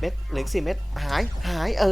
เม็ดเหลืออกสี่เม็ดหายหายเอ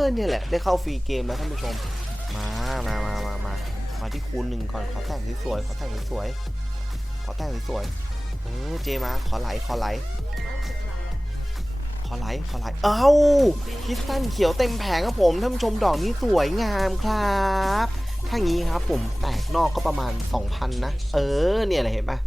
อเนี่ยแหละได้เข้าฟรีเกมแล้วท่านผู้ชม มามามามามามาที่คูณหนึ่งก่อนขอแต่งสวยๆขอแต่งสวยๆขอแต่งสวยๆเออเจมาขอไหลขอไหลขอไหลขอไหลเอ้าคริสตันเขียวเต็มแผงครับผมท่านผู้ชมดอกนี้สวยงามครับถ้างี้ครับผมแตกนอกก็ประมาณ 2,000 นะ เออเนี่ยเห็นปะ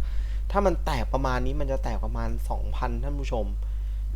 ถ้ามันแตกประมาณนี้มันจะแตกประมาณ 2,000 ท่านผู้ชม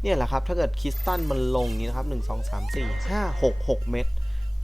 เนี่ยแหละครับถ้าเกิดคริสตันมันลงอย่างนี้นะครับ1 2 3 4 5 6 6เม็ด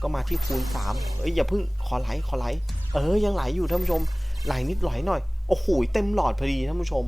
ก็มาที่คูณ3เอ้ยอย่าเพิ่งขอไหลขอไหล เออยังไหลอยู่ท่านผู้ชมไหลนิดไหลหน่อย โอ้โหเต็มหลอดพอดีท่านผู้ชม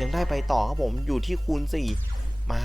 ยังได้ไปต่อครับผมอยู่ที่คูณ4มา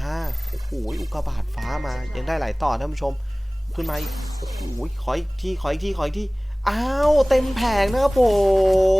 โอ้โหอุกกาบาตฟ้ามายังได้ไหลต่อท่านผู้ชม ขึ้นมาโอ้โหขออีกที่ขออีกที่ขออีกที่อ้าวเต็มแผงนะครับผ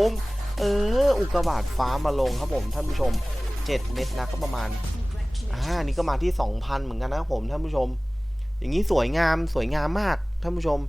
มเอออุกกาบาตฟ้ามาลงครับผมท่านผู้ชม 7 เม็ดนะก็ประมาณ อ่านี่ก็มาที่ 2,000 เหมือนกันนะครับผมท่านผู้ชม อย่างนี้สวยงามสวยงามมากท่านผู้ชม